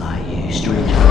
fly you straight